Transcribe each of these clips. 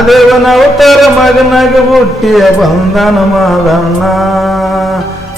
ಮಾದೇವನ ಅವತಾರ ಮಗನಾಗ ಹುಟ್ಟಿಯ ಬಂಧನ ಮಾದಣ್ಣ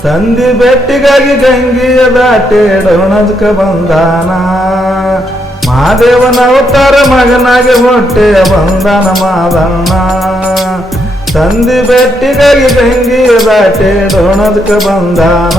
ತಂದಿ ಬೆಟ್ಟಿಗಾಗಿ ಗಂಗಿಯ ದಾಟೇಡೋಣದಕ ಬಂದಾನ. ಮಹಾದೇವನ ಅವತಾರ ಮಗನಾಗ ಹುಟ್ಟಿಯ ಬಂಧನ ಮಾದಣ್ಣ ತಂದಿ ಬೆಟ್ಟಿಗಾಗಿ ಗಂಗಿಯ ದಾಟೇಡೋಣದಕ ಬಂದಾನ.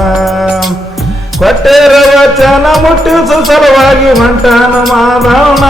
ಕೊಟ್ಟೇರ ವಚನ ಮುಟ್ಟಿಸು ಸಲುವಾಗಿ ಹೊಂಟಾನ ಮಾದಣ್ಣ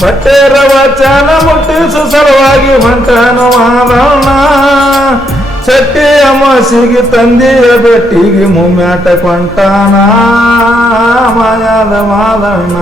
ಪಟ್ಟೇರ ವಚನ ಮುಟ್ಟಿಸು ಸಲುವಾಗಿ ಹೊಂಟಾನು ಮಾದಣ್ಣ ಚಟ್ಟಿ ಅಮಾಸಿಗೆ ತಂದೆಯ ಬೆಟ್ಟಿಗೆ ಮುಮ್ಮ್ಯಾಟ ಕೊಂಟಾನ. ಮಾಯಾದ ಮಾದಣ್ಣ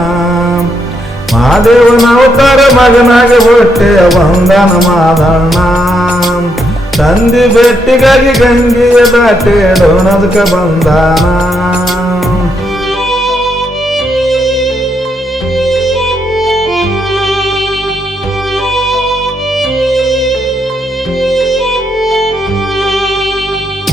ಮಾದೇವನ ಅವತಾರ ಮಗನಾಗ ಹೊಟ್ಟೆಯ ಬಂದನ ಮಾದಣ್ಣ. ತಂದಿ ಬೆಟ್ಟಿಗಾಗಿ ಗಂಗೆಯ ದಾಟೇಡೋಣದಕ ಬಂದಾನ.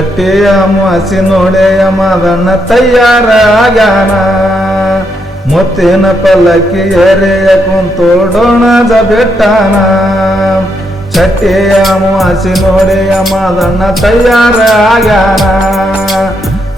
ಚಟ್ಟಿಯ ಅಮಾಸಿ ನೋಡೆ ಮಾದಣ್ಣ ತಯ್ಯಾರ ಆಗ್ಯಾನ. ಮುತ್ತಿನ ಪಲ್ಲಕ್ಕಿ ಎರೆಯ ಕುಂತೋಡೋಣದ ಬೆಟ್ಟಾನ. ಚಟ್ಟಿ ಅಮಾಸಿ ನೋಡೆಯ ಮಾದಣ್ಣ ತಯಾರ ಆಗ್ಯಾನ.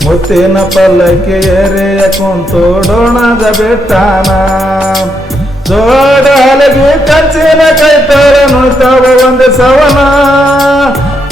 ಮುತ್ತಿನ ಪಲ್ಲಕ್ಕಿ ಎರೆಯ ಕುಂತೋಡೋಣದ ಬೆಟ್ಟಾನ. ಜೋಡ ಹಲಗಿ ಕಂಚಿನ ಕೈತಾರ ನೋಡ್ತಾವ ಒಂದು ಸವನ.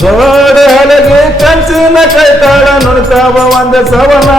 ಜೋಡ ಹಲಗೆ ಕಂಚಿನ ಕೈತಾಳ ನೋಡ್ತಾವ ಒಂದು ಸವನ.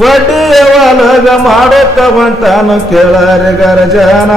ವಡ್ಡಿಯ ಒಲಗ ಮಾಡುತ್ತ ಹೊಂಟಾನು ಕೇಳರೆ ಗರ್ಜನ.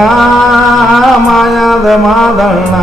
ಮಾಯಾದ ಮಾದಣ್ಣ.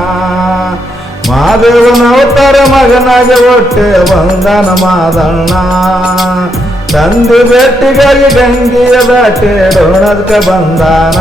ಮಾದೇವನ ಅವತಾರ ಮಗನಾಗೆ ಒಟ್ಟೆ ಬಂದನ ಮಾದಣ್ಣ. ತಂದು ಬೆಟ್ಟಿಗಾಗಿ ಗಂಗಿಯ ದಾಟೇಡೋಣದ್ಕ ಬಂದಾನ.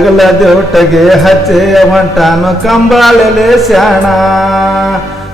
ಅಗಲ ದೇವಟಗೆ ಹಚ್ಚೆ ಹೊಂಟಾನು ಕಂಬಾಳೆಲೆ ಸ್ಯಾಣ.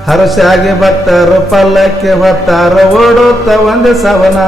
ಹರಸಾಗಿ ಭಕ್ತರು ಪಲ್ಲಕ್ಕೆ ಹೊತ್ತಾರು, ಓಡುತ್ತ ಒಂದು ಸವನ.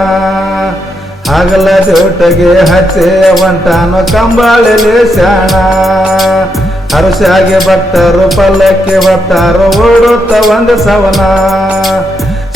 ಹಗಲ ದೇವಟಗೆ ಹಚ್ಚೆಯ ಹೊಂಟಾನು ಕಂಬಾಳೆಲೆ ಸ್ಯಾಣ. ಹರಸಾಗಿ ಭಕ್ತರು ಪಲ್ಲಕ್ಕೆ ಹೊತ್ತಾರು, ಓಡುತ್ತ ಒಂದು ಸವನ.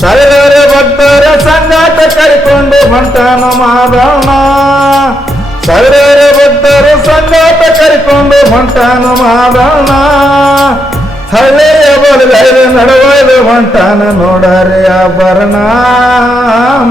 ಸಾವಿರಾರು ಭಕ್ತರ ಸಂಗಾಟ ಕೈಕೊಂಡು ಹೊಂಟಾನು ಮಾದಣ್ಣ ಸಾವಿರಾರು ಭಕ್ತರು ಸಂಗಾತ ಕರಿಕೊಂಡು ಹೊಂಟಾನು ಮಾದಣ್ಣ ಹಳ್ಳಿಯ ಬಲಗೈದ ನಡವೈದು ಹೊಂಟಾನ ನೋಡರೆ ಆಭರಣ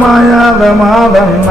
ಮಾಯಾದ ಮಾದಣ್ಣ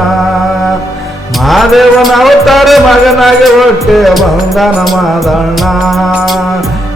ಮಾದೇವನ ಅವತಾರ ಮಗನಾಗಿ ಹೊಟ್ಟೆ ಬಂದನ ಮಾದಣ್ಣ.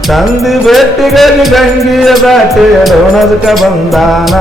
ತಂದಿ ಬೆಟ್ಟಿಗಾಗಿ ಗಂಗಿಯ ದಾಟಿ ಡೋಣದಕ ಬಂದಾನ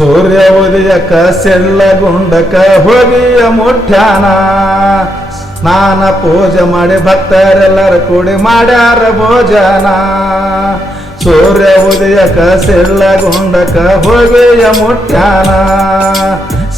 ಸೂರ್ಯ ಉದಯಕ ಸೆಲ್ಲಗುಂಡಕ ಹೋಗಿಯ ಮುಠ್ಯಾನ ಸ್ನಾನ, ಪೂಜೆ ಮಾಡಿ ಭಕ್ತರೆಲ್ಲರ ಕೂಡಿ ಮಾಡ್ಯಾರ ಭೋಜನ. ಸೂರ್ಯ ಉದಯಕ ಸೆಲ್ಲಗುಂಡಕ ಹೋಗಿಯ ಮುಠ್ಯಾನ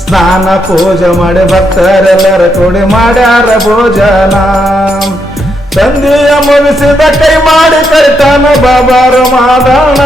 ಸ್ನಾನ, ಪೂಜೆ ಮಾಡಿ ಭಕ್ತರೆಲ್ಲರ ಕೂಡಿ ಮಾಡ್ಯಾರ ಭೋಜನ. ತಂದೆಯ ಮುಗಿಸಿದ ಕೈ ಮಾಡಿ ಕರಿತಾನ ಬಾಬಾರು ಮಾದಣ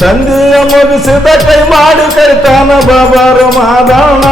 ತಂದೆಯ ಮುಗಿಸಿದ ಕೈ ಮಾಡಿ ಕರಿತಾನ ಬಾಬಾರು ಮಾದಣ್ಣ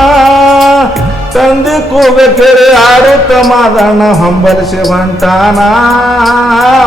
ತಂದೆ ಕೂಗ ಕೆರೆ ಆಡುತ್ತ ಮಾದಣ್ಣ ಹಂಬಲಿಸಿ ಹೊಂಟಾನ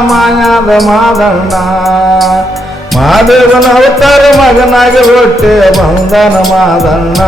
ಮಾಯಾದ ಮಾದಣ್ಣ ಮಾದೇವನ ಅವತಾರ ಮಗನಾಗಿ ಹೊಟ್ಟೆ ಬಂದನ ಮಾದಣ್ಣ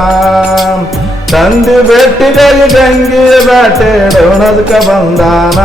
ತಂದೆ ಬೆಟ್ಟಿಗಾಗಿ ಗಂಗಿಯ ದಾಟೆ ಡೋಣದಕ ಬಂದಾನ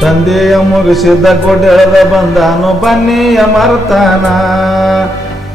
ತಂದೆಯ ಮುಗಿಸಿದ್ದ ಗೊಡ್ಡೆಳದ ಬಂದಾನು ಬನ್ನಿಯ ಮರ್ತಾನ.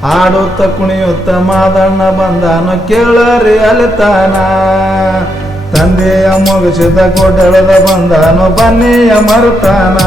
ಆಡುತ್ತ ಕುಣಿಯುತ್ತ ಮಾದಣ್ಣ ಬಂದಾನು ಕೇಳರಿ ಅಲಿತಾನ. ತಂದೆಯ ಮುಗಿಸಿದ ಗೊಡ್ಡೆಳದ ಬಂದಾನು ಬನ್ನಿಯ ಮರ್ತಾನ.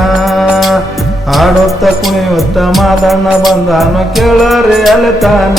ಆಡುತ್ತ ಕುಣಿಯುತ್ತ ಮಾದಣ್ಣ ಬಂದಾನು ಕೇಳರಿ ಅಲಿತಾನ.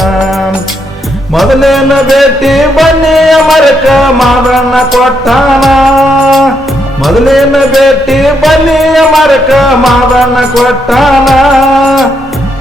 ಮೊದಲೇನ ಭೇಟಿ ಬನ್ನಿಯ ಮರಕ ಮಾದಣ್ಣ ಕೊಟ್ಟಾನ. ಮೊದಲೇನ ಭೇಟಿ, ಬನ್ನಿಯ ಮರಕ ಮಾದಣ್ಣ ಕೊಟ್ಟಾನ.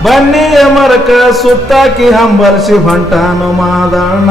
ಬನ್ನಿಯ ಮರಕ ಸುತ್ತಾಕಿ ಹಂಬಲಿಸಿ ಹೊಂಟಾನು ಮಾದಣ್ಣ,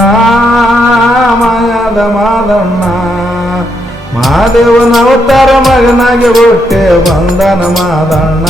ಮಾಯಾದ ಮಾದಣ್ಣ. ಮಹಾದೇವನ ಅವತಾರ ಮಗನಾಗಿ ಹುಟ್ಟೆ ಬಂದನ ಮಾದಣ್ಣ.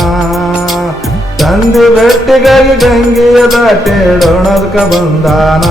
ತಂದೆ ಬೆಟ್ಟಿಗಾಗಿ ಗಂಗೆಯ ದಾಟೇಡೋಣದ್ಕ ಬಂದಾನ.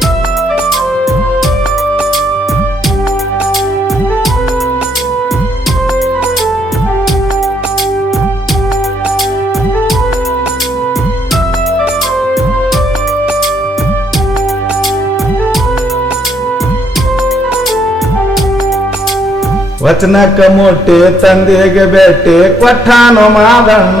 ವಚನಕ್ಕ ಮುಟ್ಟಿ, ತಂದೆಗೆ ಭೇಟಿ ಕೊಟ್ಟಾನು ಮಾದಣ್ಣ.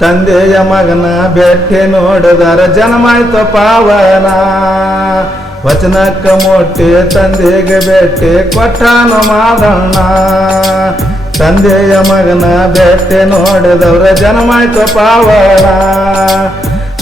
ತಂದೆಯ ಮಗನ ಭೇಟಿ ನೋಡಿದರ ಜನ್ಮಾಯ್ತು ಪಾವನ. ವಚನಕ್ಕ ಮುಟ್ಟಿ, ತಂದೆಗೆ ಭೇಟಿ ಕೊಟ್ಟಾನು ಮಾದಣ್ಣ. ತಂದೆಯ ಮಗನ ಭೇಟಿ ನೋಡಿದವ್ರ ಜನ್ಮಾಯ್ತು ಪಾವನ.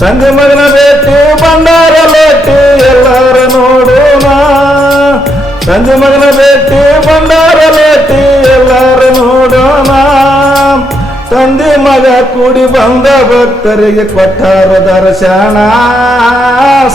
ತಂದೆ ಮಗನ ಭೇಟಿ, ಬಂಡಾರ ಭೇಟಿ ಎಲ್ಲರ ನೋಡೋಣ ತಂದೆ ಮಗನ ಭೇಟಿ, ಬಂಡಾರ ಲೇಟಿ ಎಲ್ಲರೂ ನೋಡೋಣ. ತಂದೆ ಮಗ ಕೂಡಿ ಬಂದ ಭಕ್ತರಿಗೆ ಕೊಟ್ಟಾರ ದರ್ಶನ.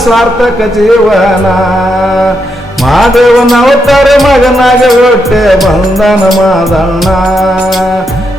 ಸ್ವಾರ್ಥಕ ಜೀವನ. ಮಾದೇವನ ಅವತಾರ ಮಗನಾಗ ಹೊಟ್ಟೆ ಬಂದನ ಮಾದಣ್ಣ.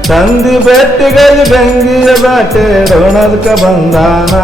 ತಂದಿ ಬೆಟ್ಟಿಗಾಗಿ ಗಂಗಿಯ ದಾಟೆ ಡೋಣದ್ಕ ಬಂದಾನ.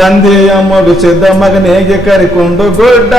ತಂದೆಯ ಮುಗಿಸಿದ್ದ ಮಗನಿಗೆ ಕರಿಕೊಂಡು ಗುಡ್ಡ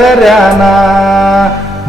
ಏರ್ಯಾನ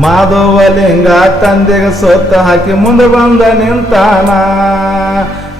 ಮಾಧವಲಿಂಗ ತಂದೆಗೆ ಸೊತ್ತ ಹಾಕಿ ಮುಂದೆ ಬಂದ ನಿಂತಾನ.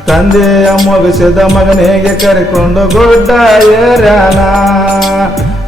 ತಂದೆಯ ಮುಗಿಸಿದ ಮಗನಿಗೆ ಕರಿಕೊಂಡು ಗುಡ್ಡ ಏರ್ಯಾನ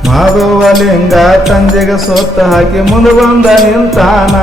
ಮಾಧವಲಿಂಗ ತಂದೆಗೆ ಸೊತ್ತ ಹಾಕಿ ಮುಂದೆ ಬಂದ ನಿಂತಾನ.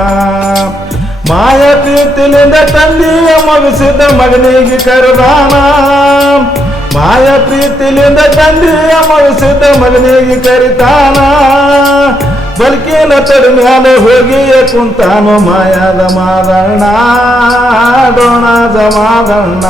ಮಾಯ ಪ್ರೀತಿಲಿಂದ ತಂದೆಯ ಮುಗಿಸಿದ ಮಗನಿಗೆ ಕರೆದಾನ. ಮಾಯ ಪ್ರೀತಿಲಿಂದ ತಂದೆಯ ಮುಗಿಸಿದ ಮಗನಿಗೆ ಕರಿತಾನ. ಬಲ್ಕಿನ ತಡ ಮ್ಯಾಲೆ ಹೋಗಿ ಕುಂತಾನು ಮಾಯಾದ ಮಾದಣ್ಣ, ಡೋಣದ ಮಾದಣ್ಣ.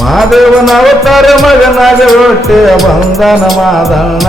ಮಾದೇವನ ಅವತಾರ ಮಗನಾಗ ಹೊಟ್ಟೆ ಬಂದನ ಮಾದಣ್ಣ.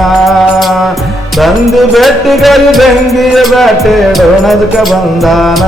ತಂದು ಬೆಟ್ಟಿಗರಿ ಬೆಂಗಿಯ ಬೇಟೆ ಡೋಣದಕ ಬಂದಾನ.